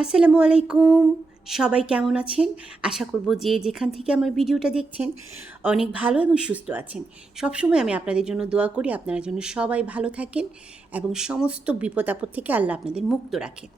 আসসালামু আলাইকুম সবাই কেমন আছেন? আশা করব যে যেখান থেকে আমার ভিডিওটা দেখছেন, অনেক ভালো এবং সুস্থ আছেন। সবসময় আমি আপনাদের জন্য দোয়া করি, আপনারা জন্য সবাই ভালো থাকেন এবং সমস্ত বিপদ আপদ থেকে আল্লাহ আপনাদের মুক্ত রাখেন।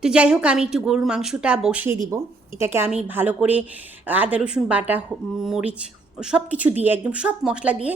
তো যাই হোক, আমি একটু গরুর মাংসটা বসিয়ে দিব। এটাকে আমি ভালো করে আদা, রসুন, বাটা মরিচ সব কিছু দিয়ে, একদম সব মশলা দিয়ে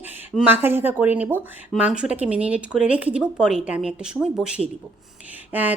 মাখা ঝাঁকা করে নেব। মাংসটাকে মেরিনেট করে রেখে দিব। পরে এটা আমি একটা সময় বসিয়ে দিব।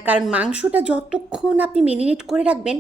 কারণ মাংসটা যতক্ষণ আপনি মেরিনেট করে রাখবেন,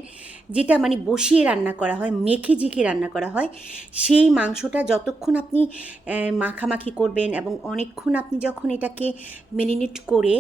যেটা মানে বসিয়ে রান্না করা হয়, মেখে ঝেঁকে রান্না করা হয়, সেই মাংসটা যতক্ষণ আপনি মাখামাখি করবেন এবং অনেকক্ষণ আপনি যখন এটাকে মেরিনেট করে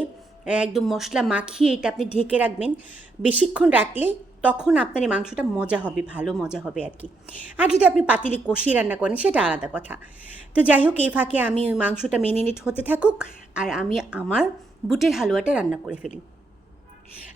একদম মশলা মাখিয়ে এটা আপনি ঢেকে রাখবেন, বেশিক্ষণ রাখলে তখন আপনার এই মাংসটা মজা হবে, ভালো মজা হবে আর কি। আর যদি আপনি পাতিলে কষিয়ে রান্না করেন, সেটা আলাদা কথা। তো যাই হোক, এই ফাঁকে আমি ওই মাংসটা মেরিনেট হতে থাকুক, আর আমি আমার বুটের হালুয়াটা রান্না করে ফেলি।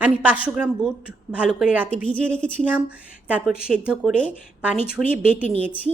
আমি পাঁচশো গ্রাম বুট ভালো করে রাতে ভিজিয়ে রেখেছিলাম, তারপর সেদ্ধ করে পানি ঝরিয়ে বেটে নিয়েছি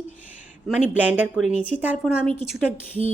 মানে ব্লেন্ডার করে নিয়েছি। তারপর আমি কিছুটা ঘি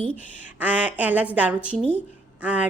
এলাচ, দারুচিনি আর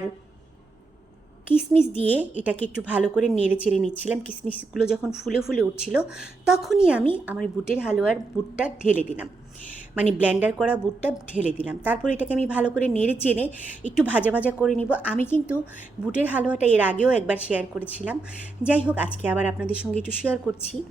কিশমিশ দিয়ে এটাকে একটু ভালো করে নেড়ে চেড়ে নিচ্ছিলাম। কিশমিশগুলো যখন ফুলে ফুলে উঠছিল, তখনই আমি আমার বুটের হালুয়ার বুটটা ঢেলে দিলাম। মানে ব্লেন্ডার করা বুটটা ঢেলে দিলাম। তারপর এটাকে আমি ভালো করে নেড়ে চেনে একটু ভাজা ভাজা করে নিব। আমি কিন্তু বুটের হালুয়াটা এর আগেও একবার শেয়ার করেছিলাম। যাই হোক, আজকে আবার আপনাদের সঙ্গে একটু শেয়ার করছি।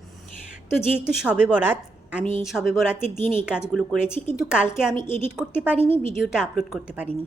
তো যেহেতু সবে বরাত আমি সবে বরাতের দিন এই কাজগুলো করেছি, কিন্তু কালকে আমি এডিট করতে পারিনি, ভিডিওটা আপলোড করতে পারিনি।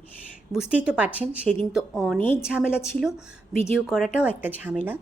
বুঝতেই তো পারছেন, সেদিন তো অনেক ঝামেলা ছিল, ভিডিও করাটাও একটা ঝামেলা।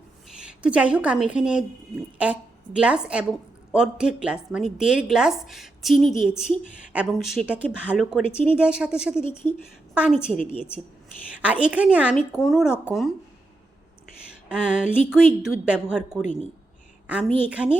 তো যাই হোক, আমি এখানে এক গ্লাস এবং অর্ধেক গ্লাস মানে দেড় গ্লাস চিনি দিয়েছি এবং সেটাকে ভালো করে চিনি দেওয়ার সাথে সাথে দেখি পানি ছেড়ে দিয়েছি। আর এখানে আমি কোনো রকম লিকুইড দুধ ব্যবহার করিনি। আমি এখানে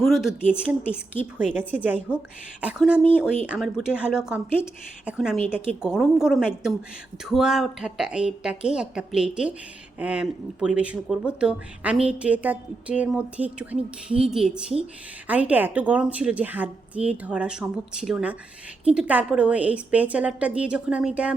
গুঁড়ো দুধ দিয়েছিলাম এটা স্কিপ হয়ে গেছে, যাই হোক। এখন আমি ওই আমার বুটের হালুয়া কমপ্লিট এখন আমি এটাকে গরম গরম একদম ধোয়া ওঠাটা এটাকে একটা প্লেটে পরিবেশন করব। তো আমি এই ট্রেটা ট্রের মধ্যে একটুখানি ঘি দিয়েছি। আর এটা এত গরম ছিল যে হাত দিয়ে ধরা সম্ভব ছিল না। কিন্তু তারপরেও এই স্পেচালারটা দিয়ে যখন আমি এটা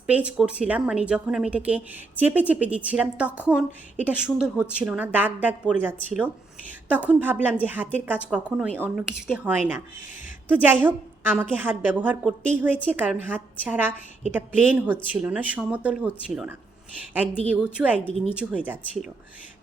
স্পেচ করছিলাম মানে যখন আমি এটাকে চেপে চেপে দিচ্ছিলাম, তখন এটা সুন্দর হচ্ছিল না, দাগ দাগ পড়ে যাচ্ছিল। তখন ভাবলাম যে হাতের কাজ কখনোই অন্য কিছুতে হয় না। তো যাই হোক আমাকে হাত ব্যবহার করতেই হয়েছে, কারণ হাত ছাড়া এটা প্লেন হচ্ছিল না, সমতল হচ্ছিল না। একদিকে উঁচু, একদিকে নিচু হয়ে যাচ্ছিল।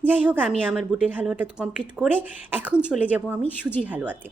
যাই হোক আমি আমার বুটের হালুয়াটা কমপ্লিট করে এখন চলে যাব আমি সুজির হালুয়াতে।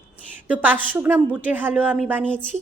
তো পাঁচশো গ্রাম বুটের হালুয়া আমি বানিয়েছি,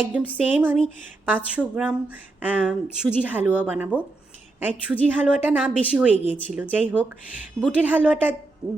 একদম সেম আমি পাঁচশো গ্রাম সুজির হালুয়া বানাবো। সুজির হালুয়াটা না বেশি হয়ে গিয়েছিল। যাই হোক বুটের হালুয়াটা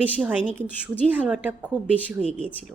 বেশি হয়নি, কিন্তু সুজির হালুয়াটা খুব বেশি হয়ে গিয়েছিল।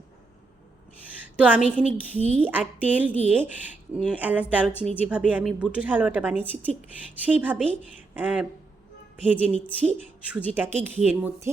তো আমি এখানে ঘি আর তেল দিয়ে এলাচ, দারুচিনি যেভাবে আমি বুটের হালুয়াটা বানিয়েছি, ঠিক সেইভাবেই ভেজে নিচ্ছি সুজিটাকে ঘিয়ের মধ্যে।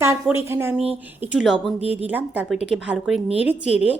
তারপর এখানে আমি একটু লবণ দিয়ে দিলাম, তারপর এটাকে ভালো করে নেড়ে চেড়ে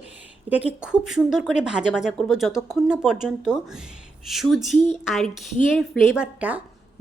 এটাকে খুব সুন্দর করে ভাজা ভাজা করব যতক্ষণ না পর্যন্ত সুজি আর ঘিয়ের ফ্লেভারটা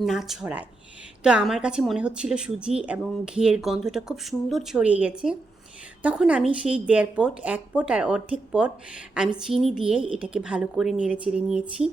না ছড়ায়। তো আমার কাছে মনে হচ্ছিল সুজি এবং ঘিয়ের গন্ধটা খুব সুন্দর ছড়িয়ে গেছে। তখন আমি সেই দেড় পট, এক পট আর অর্ধেক পট আমি চিনি দিয়ে এটাকে ভালো করে নেড়ে চেড়ে নিয়েছি।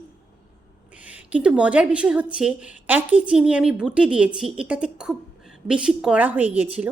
কিন্তু মজার বিষয় হচ্ছে একই চিনি আমি বুটে দিয়েছি, এটাতে খুব বেশি কড়া হয়ে গিয়েছিল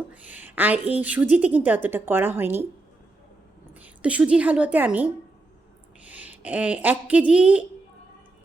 আর এই সুজিতে কিন্তু অতটা কড়া হয়নি। তো সুজির হালুয়াতে আমি এক কেজি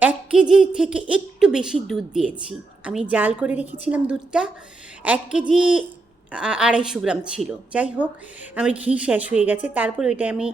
এক কেজি থেকে একটু বেশি দুধ দিয়েছি। আমি জাল করে রেখেছিলাম দুধটা। এক কেজি আড়াইশো গ্রাম ছিল। যাই হোক, আমার ঘি শেষ হয়ে গেছে। তারপর ওইটা আমি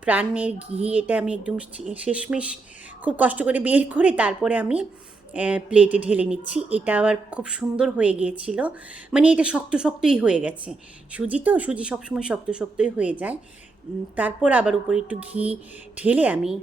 প্রাণের ঘি, এটা আমি একদম শেষমেশ খুব কষ্ট করে বের করে তারপরে আমি প্লেটে ঢেলে নিচ্ছি। এটা আবার খুব সুন্দর হয়ে গিয়েছিল। মানে এটা শক্ত শক্তই হয়ে গেছে। সুজি তো, সুজি সবসময় শক্ত শক্তই হয়ে যায়। তারপর আবার উপরে একটু ঘি ঢেলে আমি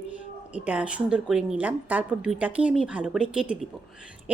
এটা সুন্দর করে নিলাম। তারপর দুইটাকেই আমি ভালো করে কেটে দিব।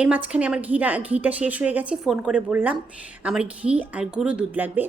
এর মাঝখানে আমার ঘিটা ঘিটা শেষ হয়ে গেছে। ফোন করে বললাম, আমার ঘি আর গুঁড়ো দুধ লাগবে।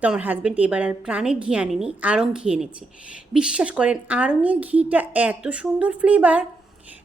তো আমার হাজব্যান্ড এবার আর প্রাণের ঘি আনেনি আড়ং ঘি এনেছে। বিশ্বাস করেন আড়ংয়ের ঘিটা এত সুন্দর ফ্লেভার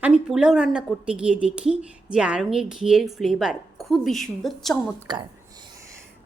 আমি পোলাও রান্না করতে গিয়ে দেখি যে আড়ংয়ের ঘিয়ের ফ্লেভার খুবই সুন্দর, চমৎকার।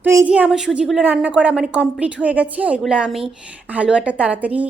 তো এই যে আমার সুজিগুলো রান্না করা মানে কমপ্লিট হয়ে গেছে, এগুলো আমি হালুয়াটা তাড়াতাড়ি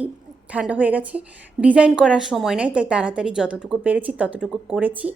ঠান্ডা হয়ে গেছে। ডিজাইন করার সময় নাই, তাই তাড়াতাড়ি যতটুকু পেরেছি ততটুকু করেছি।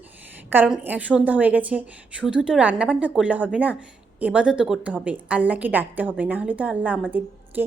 কারণ সন্ধ্যা হয়ে গেছে, শুধু তো রান্নাবান্না করলে হবে না এবাদতও করতে হবে। আল্লাহকে ডাকতে হবে, না হলে তো আল্লাহ আমাদেরকে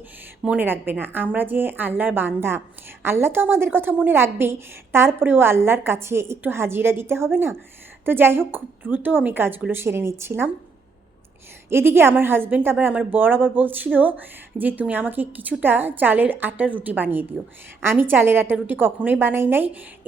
মনে রাখবে না। আমরা যে আল্লাহর বান্ধা আল্লাহ তো আমাদের কথা মনে রাখবেই, তারপরেও আল্লাহর কাছে একটু হাজিরা দিতে হবে না। তো যাই হোক, খুব দ্রুত আমি কাজগুলো সেরে নিচ্ছিলাম। এদিকে আমার হাজব্যান্ড আবার আমার বর আবার বলছিল যে, তুমি আমাকে কিছুটা চালের আটার রুটি বানিয়ে দিও। আমি চালের আটার রুটি কখনোই বানাই নাই।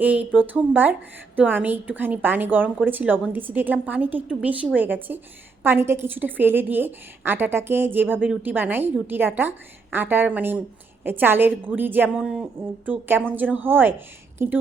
এই প্রথমবার তো আমি একটুখানি পানি গরম করেছি, লবণ দিয়েছি। দেখলাম পানিটা একটু বেশি হয়ে গেছে। পানিটা কিছুটা ফেলে দিয়ে আটাটাকে যেভাবে রুটি বানাই, রুটির আটা, আটার মানে চালের গুঁড়ি যেমন একটু কেমন যেন হয়, কিন্তু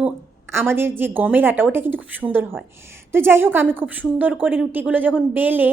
আমাদের যে গমের আটা, ওটা কিন্তু খুব সুন্দর হয়। তো যাই হোক, আমি খুব সুন্দর করে রুটিগুলো যখন বেলে,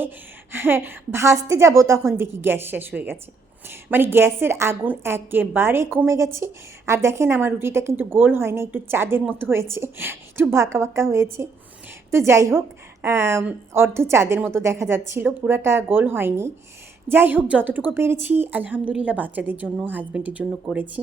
ভাজতে যাব তখন দেখি গ্যাস শেষ হয়ে গেছে। মানে গ্যাসের আগুন একেবারে কমে গেছে। আর দেখেন আমার রুটিটা কিন্তু গোল হয় না একটু চাঁদের মতো হয়েছে, একটু বাঁকা বাঁকা হয়েছে। তো যাই হোক অর্ধ চাঁদের মতো দেখা যাচ্ছিল, পুরাটা গোল হয়নি। যাই হোক, যতটুকু পেরেছি, আলহামদুলিল্লাহ বাচ্চাদের জন্য হাজব্যান্ডের জন্য করেছি।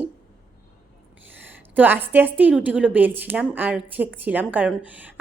তো আস্তে আস্তেই রুটিগুলো বেলছিলাম আর ছেঁকছিলাম কারণ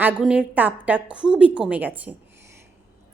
আগুনের তাপটা খুবই কমে গেছে।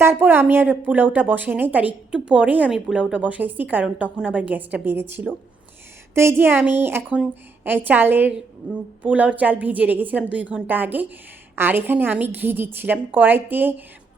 তারপর আমি আর পোলাওটা বসাই নাই, তার একটু পরেই আমি পোলাওটা বসাইছি কারণ তখন আবার গ্যাসটা বেড়েছিল। তো এই যে আমি এখন চালের পোলাওর চাল ভিজে রেখেছিলাম দুই ঘণ্টা আগে, আর এখানে আমি ঘি দিচ্ছিলাম। কড়াইতে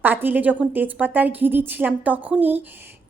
পাতিলে যখন তেজপাতা আর ঘি দিচ্ছিলাম, তখনই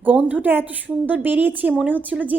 গন্ধটা এত সুন্দর বেরিয়েছে, মনে হচ্ছিল যে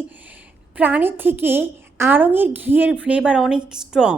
প্রাণের থেকে আড়ঙের ঘিয়ের ফ্লেভার অনেক স্ট্রং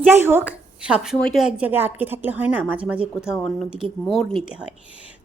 যাই হোক, সবসময় তো এক জায়গায় আটকে থাকলে হয় না, মাঝে মাঝে কোথাও অন্যদিকে মোড় নিতে হয়।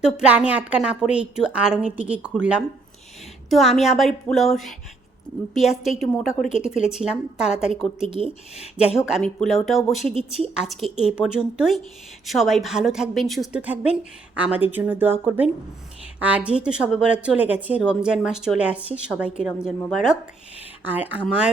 তো প্রাণে আটকা না পড়ে একটু আড়ঙের দিকে ঘুরলাম। তো আমি আবার পোলাওর পেঁয়াজটা একটু মোটা করে কেটে ফেলেছিলাম তাড়াতাড়ি করতে গিয়ে। যাই হোক, আমি পোলাওটাও বসিয়ে দিচ্ছি। আজকে এ পর্যন্তই। সবাই ভালো থাকবেন, সুস্থ থাকবেন, আমাদের জন্য দোয়া করবেন। আর যেহেতু সবে বরাত চলে গেছে, রমজান মাস চলে আসছে, সবাইকে রমজান মোবারক। আর আমার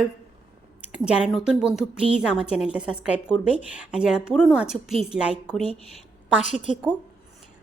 যারা নতুন বন্ধু প্লিজ আমার চ্যানেলটা সাবস্ক্রাইব করবে। আর যারা পুরনো আছো প্লিজ লাইক করে পাশে থেকো।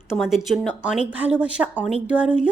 তোমাদের জন্য অনেক ভালোবাসা, অনেক দোয়া রইল।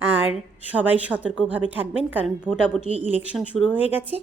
আর সবাই সতর্কভাবে থাকবেন, কারণ ভোটাভুটি ইলেকশন শুরু হয়ে গেছে।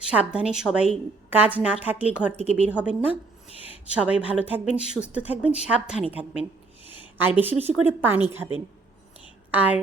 সাবধানে সবাই কাজ না থাকলে ঘর থেকে বের হবেন না। সবাই ভালো থাকবেন, সুস্থ থাকবেন, সাবধানে থাকবেন। আর বেশি বেশি করে পানি খাবেন। আর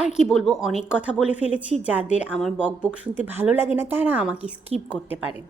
আর কি বলব, অনেক কথা বলে ফেলেছি, যাদের আমার বক বক শুনতে ভালো লাগে না, তারা আমাকে স্কিপ করতে পারেন।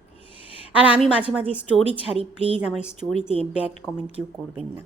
আর আমি মাঝে মাঝে স্টোরি ছাড়ি প্লিজ আমার স্টোরিতে ব্যাড কমেন্ট কেউ করবেন না।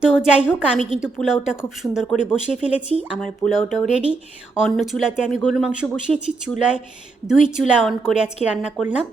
তো যাই হোক, আমি কিন্তু পোলাওটা খুব সুন্দর করে বসিয়ে ফেলেছি, আমার পোলাওটাও রেডি অন্য চুলাতে আমি গরু মাংস বসিয়েছি, চুলায় দুই চুলা অন করে আজকে রান্না করলাম।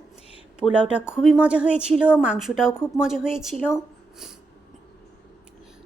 পোলাওটা খুবই মজা হয়েছিল, মাংসটাও খুব মজা হয়েছিল।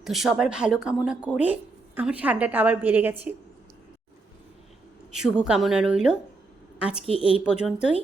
তো সবার ভালো কামনা করে আমার ঠান্ডাটা আবার বেড়ে গেছে। শুভ কামনা রইল। আজকে এই পর্যন্তই।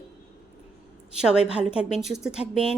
সবাই ভালো থাকবেন, সুস্থ থাকবেন।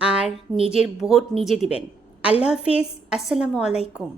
আর নিজের ভোট নিজে দিবেন। আল্লাহ হাফিজ। আসসালামু আলাইকুম।